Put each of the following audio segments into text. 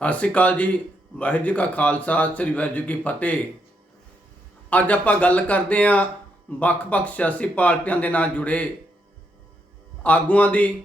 ਸਤਿ ਸ਼੍ਰੀ ਅਕਾਲ ਜੀ, ਵਾਹਿਗੁਰੂ ਜੀ ਕਾ ਖਾਲਸਾ, ਸ੍ਰੀ ਵਾਹਿਗੁਰੂ ਜੀ ਕੀ ਫਤਿਹ। ਅੱਜ ਆਪਾਂ ਗੱਲ ਕਰਦੇ ਆਂ ਵੱਖ-ਵੱਖ ਸਿਆਸੀ ਪਾਰਟੀਆਂ ਦੇ ਨਾਲ ਜੁੜੇ ਆਗੂਆਂ ਦੀ।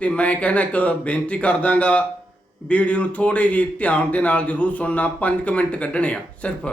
ਤੇ ਮੈਂ ਕਹਿੰਦਾ ਇੱਕ ਬੇਨਤੀ ਕਰਦਾਗਾ, ਵੀਡੀਓ ਨੂੰ ਥੋੜੀ ਜਿਹੀ ਧਿਆਨ ਦੇ ਨਾਲ ਜਰੂਰ ਸੁਣਨਾ 5 ਮਿੰਟ ਕੱਢਣੇ ਆ, ਸਿਰਫ।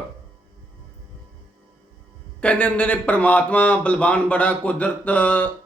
ਕਹਿੰਦੇ ਹੁੰਦੇ ਨੇ, ਪ੍ਰਮਾਤਮਾ ਬਲਵਾਨ ਬੜਾ, ਕੁਦਰਤ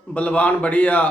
ਬਲਵਾਨ ਬੜੀ ਆ,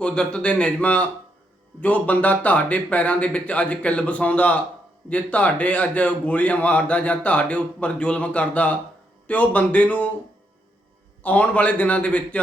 ਕੁਦਰਤ ਦੇ ਨਿਯਮਾਂ ਜੋ ਬੰਦਾ ਤੁਹਾਡੇ ਪੈਰਾਂ ਦੇ ਵਿੱਚ ਅੱਜ ਕਿੱਲ ਵਸਾਉਂਦਾ, ਜੇ ਤੁਹਾਡੇ ਅੱਜ ਗੋਲੀਆਂ ਮਾਰਦਾ ਜਾਂ ਤੁਹਾਡੇ ਉੱਪਰ ਜ਼ੁਲਮ ਕਰਦਾ, ਤੇ ਉਹ ਬੰਦੇ ਨੂੰ ਆਉਣ ਵਾਲੇ ਦਿਨਾਂ ਦੇ ਵਿੱਚ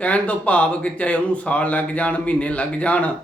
ਕਹਿਣ ਤੋਂ ਭਾਵ ਕਿ ਚਾਹੇ ਉਹਨੂੰ ਸਾਲ ਲੱਗ ਜਾਣ, ਮਹੀਨੇ ਲੱਗ ਜਾਣ,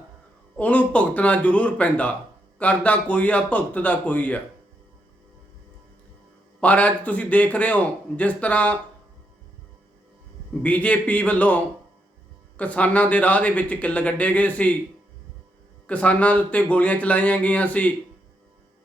ਉਹਨੂੰ ਭੁਗਤਣਾ ਜ਼ਰੂਰ ਪੈਂਦਾ। ਕਰਦਾ ਕੋਈ ਆ ਭੁਗਤਦਾ ਕੋਈ ਆ। ਪਰ ਅੱਜ ਤੁਸੀਂ ਦੇਖ ਰਹੇ ਹੋ, ਜਿਸ ਤਰ੍ਹਾਂ ਬੀਜੇਪੀ ਵੱਲੋਂ ਕਿਸਾਨਾਂ ਦੇ ਰਾਹ ਦੇ ਵਿੱਚ ਕਿੱਲ ਗੱਡੇ ਗਏ ਸੀ। ਕਿਸਾਨਾਂ ਦੇ ਉੱਤੇ ਗੋਲੀਆਂ ਚਲਾਈਆਂ ਗਈਆਂ ਸੀ।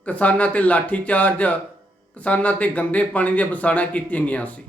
ਕਿਸਾਨਾਂ ਤੇ ਲਾਠੀ ਚਾਰਜ ਕਿਸਾਨਾਂ ਤੇ ਗੰਦੇ ਪਾਣੀ ਦੀਆਂ ਬਸਾੜਾਂ ਕੀਤੀਆਂ ਗਈਆਂ ਸੀ।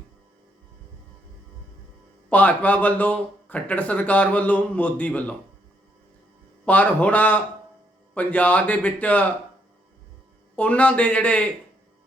ਭਾਜਪਾ ਵੱਲੋਂ, ਖੱਟੜ ਸਰਕਾਰ ਵੱਲੋਂ, ਮੋਦੀ ਵੱਲੋਂ। ਪਰ ਹੁਣ ਪੰਜਾਬ ਦੇ ਵਿੱਚ ਉਹਨਾਂ ਦੇ ਜਿਹੜੇ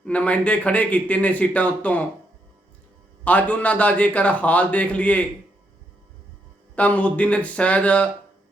ਨੁਮਾਇੰਦੇ ਖੜੇ ਕੀਤੇ ਨੇ ਸੀਟਾਂ ਉੱਤੋਂ, ਅੱਜ ਉਹਨਾਂ ਦਾ ਜੇਕਰ ਹਾਲ ਦੇਖ ਲਈਏ ਤਾਂ ਮੋਦੀ ਨੇ ਸ਼ਾਇਦ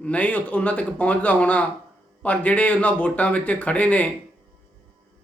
ਨਹੀਂ ਉਤ- ਉਹਨਾਂ ਤੱਕ ਪਹੁੰਚਦਾ ਹੋਣਾ, ਪਰ ਜਿਹੜੇ ਉਹਨਾਂ ਵੋਟਾਂ ਵਿੱਚ ਖੜੇ ਨੇ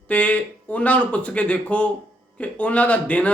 ਤੇ ਉਹਨਾਂ ਨੂੰ ਪੁੱਛ ਕੇ ਦੇਖੋ ਕਿ ਉਹਨਾਂ ਦਾ ਦਿਨ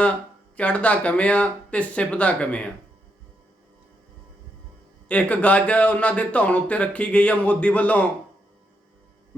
ਚੜ੍ਹਦਾ ਕਿਵੇਂ ਆ ਤੇ ਸਿਪਦਾ ਕਿਵੇਂ ਆ। ਇੱਕ ਗੱਜ ਉਹਨਾਂ ਦੇ ਧੌਣ ਉੱਤੇ ਰੱਖੀ ਗਈ ਆ ਮੋਦੀ ਵੱਲੋਂ।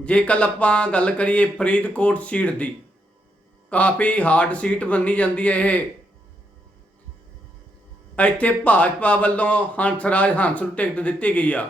ਜੇ ਕੱਲ ਆਪਾਂ ਗੱਲ ਕਰੀਏ ਫਰੀਦਕੋਟ ਸੀਟ ਦੀ, ਕਾਫੀ ਹਾਰਡ ਸੀਟ ਮੰਨੀ ਜਾਂਦੀ ਹੈ ਇਹ। ਇੱਥੇ ਭਾਜਪਾ ਵੱਲੋਂ ਹੰਸਰਾਜ ਹੰਸ ਨੂੰ ਟਿਕਟ ਦਿੱਤੀ ਗਈ ਆ।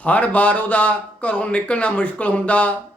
ਹਰ ਵਾਰ ਉਹਦਾ ਘਰੋਂ ਨਿਕਲਣਾ ਮੁਸ਼ਕਲ ਹੁੰਦਾ,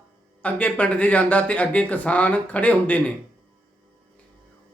ਅੱਗੇ ਪਿੰਡ 'ਚ ਜਾਂਦਾ ਤੇ ਅੱਗੇ ਕਿਸਾਨ ਖੜੇ ਹੁੰਦੇ ਨੇ।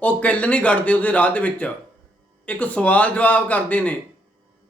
ਉਹ ਕਿੱਲ ਨਹੀਂ ਗੜਦੇ ਉਹਦੇ ਰਾਹ ਦੇ ਵਿੱਚ। ਇੱਕ ਸਵਾਲ ਜਵਾਬ ਕਰਦੇ ਨੇ,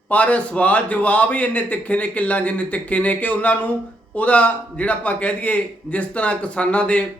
ਪਰ ਸਵਾਲ ਜਵਾਬ ਹੀ ਇੰਨੇ ਤਿੱਖੇ ਨੇ, ਕਿੱਲਾਂ ਜਿੰਨੇ ਤਿੱਖੇ ਨੇ ਕਿ ਉਹਨਾਂ ਨੂੰ ਉਹਦਾ ਜਿਹੜਾ ਆਪਾਂ ਕਹਿ ਦਈਏ ਜਿਸ ਤਰ੍ਹਾਂ ਕਿਸਾਨਾਂ ਦੇ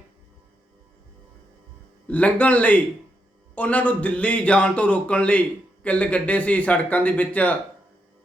ਲੰਘਣ ਲਈ ਉਹਨਾਂ ਨੂੰ ਦਿੱਲੀ ਜਾਣ ਤੋਂ ਰੋਕਣ ਲਈ ਕਿੱਲ ਗੱਡੇ ਸੀ ਸੜਕਾਂ ਦੇ ਵਿੱਚ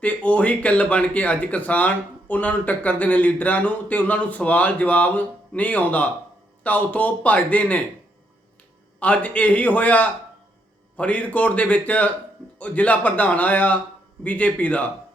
ਤੇ ਉਹੀ ਕਿੱਲ ਬਣ ਕੇ ਅੱਜ ਕਿਸਾਨ ਉਹਨਾਂ ਨੂੰ ਟੱਕਰ ਦੇ ਨੇ ਲੀਡਰਾਂ ਨੂੰ ਤੇ ਉਹਨਾਂ ਨੂੰ ਸਵਾਲ ਜਵਾਬ ਨਹੀਂ ਆਉਂਦਾ। ਤਾਂ ਉਥੋਂ ਭੱਜਦੇ ਨੇ। ਅੱਜ ਇਹੀ ਹੋਇਆ। ਫਰੀਦਕੋਟ ਦੇ ਵਿੱਚ ਜ਼ਿਲ੍ਹਾ ਪ੍ਰਧਾਨ ਆਇਆ ਬੀਜੇਪੀ ਦਾ।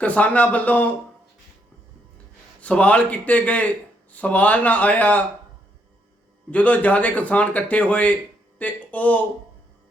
ਕਿਸਾਨਾਂ ਵੱਲੋਂ ਸਵਾਲ ਕੀਤੇ ਗਏ। ਸਵਾਲ ਨਾ ਆਇਆ। ਜਦੋਂ ਜ਼ਿਆਦਾ ਕਿਸਾਨ ਇਕੱਠੇ ਹੋਏ ਤੇ ਉਹ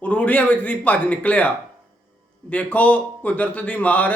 ਰੂੜੀਆਂ ਵਿੱਚ ਦੀ ਭੱਜ ਨਿਕਲਿਆ। ਦੇਖੋ, ਕੁਦਰਤ ਦੀ ਮਾਰ।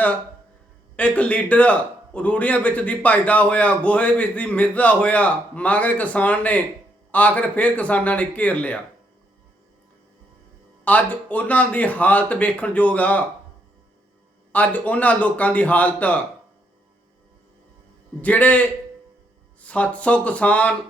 ਇੱਕ ਲੀਡਰ ਰੂੜੀਆਂ ਵਿੱਚ ਦੀ ਭੱਜਦਾ ਹੋਇਆ, ਗੋਹੇ ਵਿੱਚ ਦੀ ਮਿੱਧਦਾ ਹੋਇਆ ਮਗਰ ਕਿਸਾਨ ਨੇ ਆਖਰ ਫੇਰ ਕਿਸਾਨਾਂ ਨੇ ਘੇਰ ਲਿਆ। ਅੱਜ ਉਹਨਾਂ ਦੀ ਹਾਲਤ ਵੇਖਣ ਯੋਗ ਆ। ਅੱਜ ਉਹਨਾਂ ਲੋਕਾਂ ਦੀ ਹਾਲਤ। ਜਿਹੜੇ 700 ਕਿਸਾਨ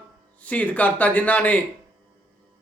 ਸ਼ਹੀਦ ਕਰਤਾ ਜਿਨ੍ਹਾਂ ਨੇ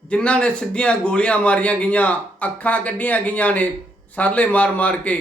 ਜਿਨ੍ਹਾਂ ਨੇ ਸਿੱਧੀਆਂ ਗੋਲੀਆਂ ਮਾਰੀਆਂ ਗਈਆਂ, ਅੱਖਾਂ ਕੱਢੀਆਂ ਗਈਆਂ ਨੇ, ਸਰਲੇ ਮਾਰ-ਮਾਰ ਕੇ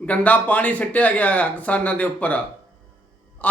ਗੰਦਾ ਪਾਣੀ ਸਿੱਟਿਆ ਗਿਆ ਹੈ ਕਿਸਾਨਾਂ ਦੇ ਉੱਪਰ।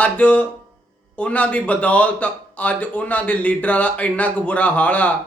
ਅੱਜ ਉਹਨਾਂ ਦੀ ਬਦੌਲਤ, ਅੱਜ ਉਹਨਾਂ ਦੇ ਲੀਡਰਾਂ ਦਾ ਇੰਨਾ ਕੁ ਬੁਰਾ ਹਾਲ ਆ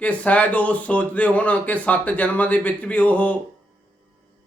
ਕਿ ਸ਼ਾਇਦ ਉਹ ਸੋਚਦੇ ਹੋਣ ਕਿ ਸੱਤ ਜਨਮਾਂ ਦੇ ਵਿੱਚ ਵੀ ਉਹ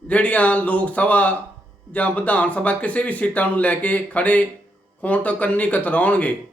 ਜਿਹੜੀਆਂ ਲੋਕ ਸਭਾ ਜਾਂ ਵਿਧਾਨ ਸਭਾ ਕਿਸੇ ਵੀ ਸੀਟਾਂ ਨੂੰ ਲੈ ਕੇ ਖੜੇ ਹੋਣ ਤੋਂ ਕੰਨੀ ਕਤਰਾਉਣਗੇ।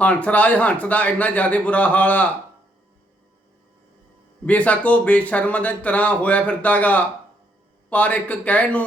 ਹੰਸਰਾਜ ਹੰਸ ਦਾ ਇੰਨਾ ਜ਼ਿਆਦਾ ਬੁਰਾ ਹਾਲ ਆ। ਬੇਸ਼ੱਕ ਉਹ ਬੇਸ਼ਰਮ ਦੀ ਤਰ੍ਹਾਂ ਹੋਇਆ ਫਿਰਦਾਗਾ ਪਰ ਇੱਕ ਕਹਿਣ ਨੂੰ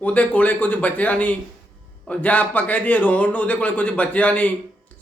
ਉਹਦੇ ਕੋਲੇ ਕੁਝ ਬਚਿਆ ਨਹੀਂ। ਜਾਂ ਆਪਾਂ ਕਹਿ ਦਈਏ ਰੋਣ ਨੂੰ ਉਹਦੇ ਕੋਲੇ ਕੁਝ ਬਚਿਆ ਨਹੀਂ।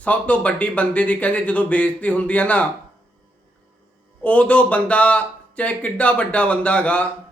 ਸਭ ਤੋਂ ਵੱਡੀ ਬੰਦੇ ਦੀ ਕਹਿੰਦੇ ਜਦੋਂ ਬੇਇੱਜ਼ਤੀ ਹੁੰਦੀ ਆ ਨਾ, ਉਦੋਂ ਬੰਦਾ ਚਾਹੇ ਕਿੱਡਾ ਵੱਡਾ ਬੰਦਾ ਹੈਗਾ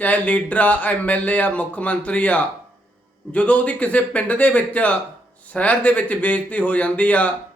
ਚਾਹੇ ਲੀਡਰ ਆ ਐਮਐਲਏ ਆ, ਮੁੱਖ ਮੰਤਰੀ ਆ, ਜਦੋਂ ਉਹਦੀ ਕਿਸੇ ਪਿੰਡ ਦੇ ਵਿੱਚ ਸ਼ਹਿਰ ਦੇ ਵਿੱਚ ਬੇਇੱਜ਼ਤੀ ਹੋ ਜਾਂਦੀ ਆ,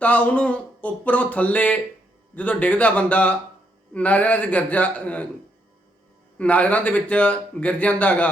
ਤਾਂ ਉਹਨੂੰ ਉੱਪਰੋਂ ਥੱਲੇ ਜਦੋਂ ਡਿੱਗਦਾ ਬੰਦਾ ਨਾਜ਼ਰਾਂ 'ਚ ਗਰਜਾ ਨਾਜ਼ਰਾਂ ਦੇ ਵਿੱਚ ਗਿਰ ਜਾਂਦਾਗਾ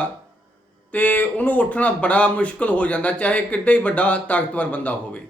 ਤੇ ਉਹਨੂੰ ਉੱਠਣਾ ਬੜਾ ਮੁਸ਼ਕਲ ਹੋ ਜਾਂਦਾ, ਚਾਹੇ ਕਿੱਡਾ ਹੀ ਵੱਡਾ ਤਾਕਤਵਰ ਬੰਦਾ ਹੋਵੇ।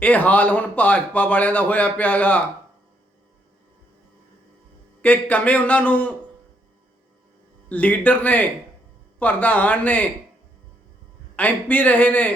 ਇਹ ਹਾਲ ਹੁਣ ਭਾਜਪਾ ਵਾਲਿਆਂ ਦਾ ਹੋਇਆ ਪਿਆਗਾ ਕਿ ਕਮੇ ਉਹਨਾਂ ਨੂੰ ਲੀਡਰ ਨੇ, ਪ੍ਰਧਾਨ ਨੇ ਐਮਪੀ ਰਹੇ ਨੇ,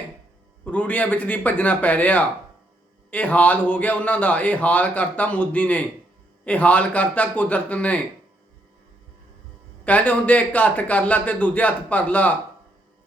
ਰੂੜੀਆਂ ਵਿੱਚ ਦੀ ਭੱਜਣਾ ਪੈ ਰਿਹਾ। ਇਹ ਹਾਲ ਹੋ ਗਿਆ ਉਹਨਾਂ ਦਾ, ਇਹ ਹਾਲ ਕਰਤਾ ਮੋਦੀ ਨੇ, ਇਹ ਹਾਲ ਕਰਤਾ ਕੁਦਰਤ ਨੇ। ਕਹਿੰਦੇ ਹੁੰਦੇ, ਇੱਕ ਹੱਥ ਕਰ ਲਾ ਤੇ ਦੂਜੇ ਹੱਥ ਭਰ ਲਾ।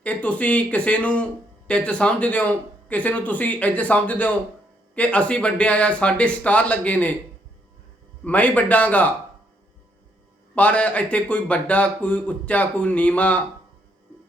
ਇਹ ਤੁਸੀਂ ਕਿਸੇ ਨੂੰ ਟਿੱਚ ਸਮਝਦੇ ਹੋ, ਕਿਸੇ ਨੂੰ ਤੁਸੀਂ ਇੱਜ ਸਮਝਦੇ ਹੋ ਕਿ ਅਸੀਂ ਵੱਡੇ ਆ ਜਾਂ ਸਾਡੇ ਸਟਾਰ ਲੱਗੇ ਨੇ। ਮੈਂ ਹੀ ਵੱਡਾਂਗਾ, ਪਰ ਇੱਥੇ ਕੋਈ ਵੱਡਾ, ਕੋਈ ਉੱਚਾ, ਕੋਈ ਨੀਵਾ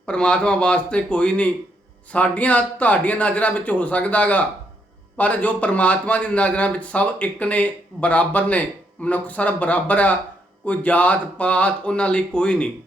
ਪਰਮਾਤਮਾ ਵਾਸਤੇ ਕੋਈ ਨਹੀਂ। ਸਾਡੀਆਂ, ਤੁਹਾਡੀਆਂ ਨਜ਼ਰਾਂ ਵਿੱਚ ਹੋ ਸਕਦਾਗਾ, ਪਰ ਜੋ ਪਰਮਾਤਮਾ ਦੀ ਨਜ਼ਰਾਂ ਵਿੱਚ ਸਭ ਇੱਕ ਨੇ, ਬਰਾਬਰ ਨੇ, ਮਨੁੱਖ ਸਾਰਾ ਬਰਾਬਰ ਆ, ਕੋਈ ਜਾਤ ਪਾਤ ਉਹਨਾਂ ਲਈ ਕੋਈ ਨਹੀਂ।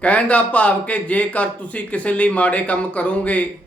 ਕਹਿਣ ਦਾ ਭਾਵ ਕਿ ਜੇਕਰ ਤੁਸੀਂ ਕਿਸੇ ਲਈ ਮਾੜੇ ਕੰਮ ਕਰੋਗੇ,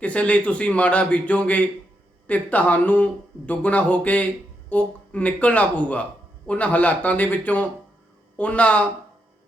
ਕਿਸੇ ਲਈ ਤੁਸੀਂ ਮਾੜਾ ਬੀਜੋਗੇ, ਤੇ ਤੁਹਾਨੂੰ ਦੁੱਗਣਾ ਹੋ ਕੇ ਉਹ ਨਿਕਲਣਾ ਪਊਗਾ। ਉਹਨਾਂ ਹਾਲਾਤਾਂ ਦੇ ਵਿੱਚੋਂ ਉਹਨਾਂ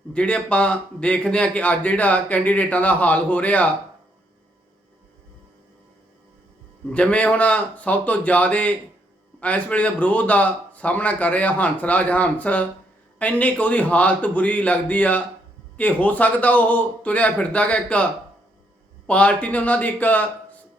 ਜਿਹੜੇ ਆਪਾਂ ਦੇਖਦੇ ਆ ਕਿ ਅੱਜ ਜਿਹੜਾ ਕੈਂਡੀਡੇਟਾਂ ਦਾ ਹਾਲ ਹੋ ਰਿਹਾ, ਜਿਵੇਂ ਹੁਣ ਸਭ ਤੋਂ ਜ਼ਿਆਦਾ ਇਸ ਵੇਲੇ ਦਾ ਵਿਰੋਧ ਦਾ ਸਾਹਮਣਾ ਕਰ ਰਿਹਾ ਹੰਸਰਾਜ ਹੰਸ, ਇੰਨੀ ਕੁ ਉਹਦੀ ਹਾਲਤ ਬੁਰੀ ਲੱਗਦੀ ਆ ਕਿ ਹੋ ਸਕਦਾ ਉਹ ਤੁਰਿਆ ਫਿਰਦਾ ਗਾ ਇੱਕ ਪਾਰਟੀ ਨੇ ਉਹਨਾਂ ਦੀ ਇੱਕ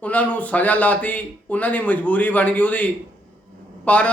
ਉਹਨਾਂ ਨੂੰ ਸਜ਼ਾ ਲਾਤੀ, ਉਹਨਾਂ ਦੀ ਮਜਬੂਰੀ ਬਣ ਗਈ ਉਹਦੀ। ਪਰ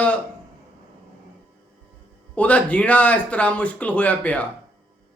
ਉਹਦਾ ਜੀਣਾ ਇਸ ਤਰ੍ਹਾਂ ਮੁਸ਼ਕਲ ਹੋਇਆ ਪਿਆ।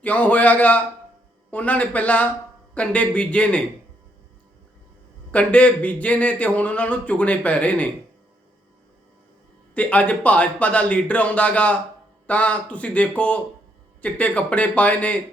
ਕਿਉਂ ਹੋਇਆਗਾ? ਉਹਨਾਂ ਨੇ ਪਹਿਲਾਂ ਕੰਡੇ ਬੀਜੇ ਨੇ। ਕੰਡੇ ਬੀਜੇ ਨੇ ਤੇ ਹੁਣ ਉਹਨਾਂ ਨੂੰ ਚੁਗਣੇ ਪੈ ਰਹੇ ਨੇ। ਤੇ ਅੱਜ ਭਾਜਪਾ ਦਾ ਲੀਡਰ ਆਉਂਦਾਗਾ, ਤਾਂ ਤੁਸੀਂ ਦੇਖੋ, ਚਿੱਟੇ ਕੱਪੜੇ ਪਾਏ ਨੇ।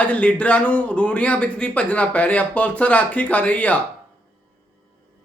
ਅੱਜ ਲੀਡਰਾਂ ਨੂੰ ਰੂੜੀਆਂ ਵਿੱਚ ਦੀ ਭੱਜਣਾ ਪੈ ਰਿਹਾ। ਪੁਲਿਸ ਰਾਖੀ ਕਰ ਰਹੀ ਆ।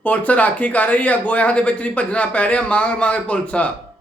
ਪੁਲਿਸ ਰਾਖੀ ਕਰ ਰਹੀ ਆ, ਗੋਇਆਂ ਦੇ ਵਿੱਚ ਦੀ ਭੱਜਣਾ ਪੈ ਰਿਹਾ। ਮਾਂਗ ਮਾਂਗ ਪੁਲਿਸ ਆ।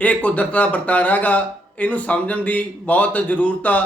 ਇਹ ਕੁਦਰਤ ਦਾ ਵਰਤਾਰਾ ਗਾ ਇਹਨੂੰ ਸਮਝਣ ਦੀ ਬਹੁਤ ਜ਼ਰੂਰਤ ਆ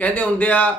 ਕਹਿੰਦੇ ਹੁੰਦੇ ਆ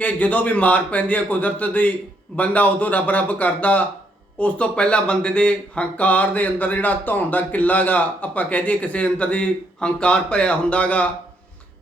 ਕਿ ਜਦੋਂ ਵੀ ਮਾਰ ਪੈਂਦੀ ਹੈ ਕੁਦਰਤ ਦੀ ਬੰਦਾ ਉਦੋਂ ਰੱਬ ਰੱਬ ਕਰਦਾ। ਉਸ ਤੋਂ ਪਹਿਲਾਂ ਬੰਦੇ ਦੇ ਹੰਕਾਰ ਦੇ ਅੰਦਰ ਜਿਹੜਾ ਧੌਣ ਦਾ ਕਿੱਲਾ ਗਾ, ਆਪਾਂ ਕਹਿ ਦਈਏ ਕਿਸੇ ਅੰਦਰ ਦੀ ਹੰਕਾਰ ਭਰਿਆ ਹੁੰਦਾਗਾ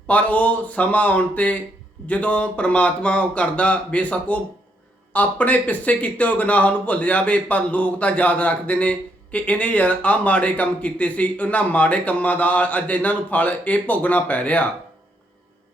ਪਰ ਉਹ ਸਮਾਂ ਆਉਣ ਤੇ ਜਦੋਂ ਪ੍ਰਮਾਤਮਾ ਉਹ ਕਰਦਾ, ਬੇਸ਼ੱਕ ਉਹ ਆਪਣੇ ਪਿੱਛੇ ਕੀਤੇ ਹੋਏ ਗੁਨਾਹਾਂ ਨੂੰ ਭੁੱਲ ਜਾਵੇ, ਪਰ ਲੋਕ ਤਾਂ ਯਾਦ ਰੱਖਦੇ ਨੇ ਕਿ ਇਹਨੇ ਯਾਰ ਆ ਮਾੜੇ ਕੰਮ ਕੀਤੇ ਸੀ, ਉਹਨਾਂ ਮਾੜੇ ਕੰਮਾਂ ਦਾ ਅੱਜ ਇਹਨਾਂ ਨੂੰ ਫਲ ਇਹ ਭੋਗਣਾ ਪੈ ਰਿਹਾ।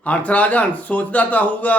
ਹੰਸਰਾਜ ਹੰਸ ਸੋਚਦਾ ਤਾਂ ਹੋਊਗਾ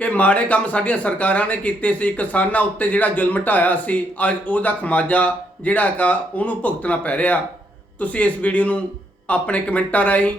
ਕਿ ਮਾੜੇ ਕੰਮ ਸਾਡੀਆਂ ਸਰਕਾਰਾਂ ਨੇ ਕੀਤੇ ਸੀ, ਕਿਸਾਨਾਂ ਉੱਤੇ ਜਿਹੜਾ ਜ਼ੁਲਮ ਢਾਇਆ ਸੀ, ਅੱਜ ਉਹਦਾ ਖਮਾਜਾ ਜਿਹੜਾ ਹੈਗਾ ਉਹਨੂੰ ਭੁਗਤਣਾ ਪੈ ਰਿਹਾ। ਤੁਸੀਂ ਇਸ ਵੀਡੀਓ ਨੂੰ ਆਪਣੇ ਕਮੈਂਟਾਂ ਰਾਹੀਂ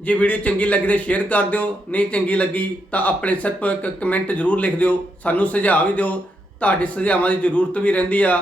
ਜੇ ਵੀਡੀਓ ਚੰਗੀ ਲੱਗੀ ਤਾਂ ਸ਼ੇਅਰ ਕਰ ਦਿਓ, ਨਹੀਂ ਚੰਗੀ ਲੱਗੀ ਤਾਂ ਆਪਣੇ ਸਿਰਫ ਇੱਕ ਕਮੈਂਟ ਜ਼ਰੂਰ ਲਿਖ ਦਿਓ, ਸਾਨੂੰ ਸੁਝਾਅ ਵੀ ਦਿਓ। ਤੁਹਾਡੇ ਸੁਝਾਵਾਂ ਦੀ ਜ਼ਰੂਰਤ ਵੀ ਰਹਿੰਦੀ ਆ।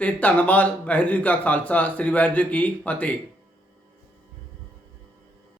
ਤੇ ਧੰਨਵਾਦ ਵਾਹਿਗੁਰੂ ਜੀ ਕਾ ਖਾਲਸਾ ਸ੍ਰੀ ਵਾਹਿਗੁਰੂ ਜੀ ਕੀ ਫਤਿਹ।